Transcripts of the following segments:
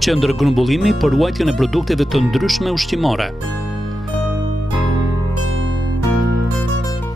Qendër grumbullimi për ruajtjen e produkteve të ndryshme ushqimore.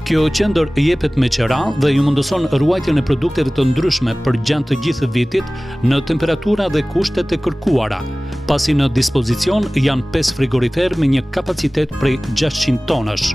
Kjo qendër jepet me qera dhe ju mundëson ruajtjen e produkteve të ndryshme përgjatë të gjithë vitit në temperatura dhe kushtet e kërkuara, pasi në dispozicion janë 5 frigoriferë me një kapacitet prej 600 tonësh.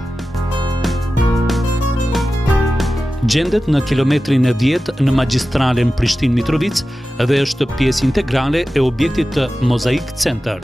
Gjendet në kilometrin e 10 në magjistralen Prishtinë Mitrovicë dhe është pjesë integrale e objektit të Mozaik Center.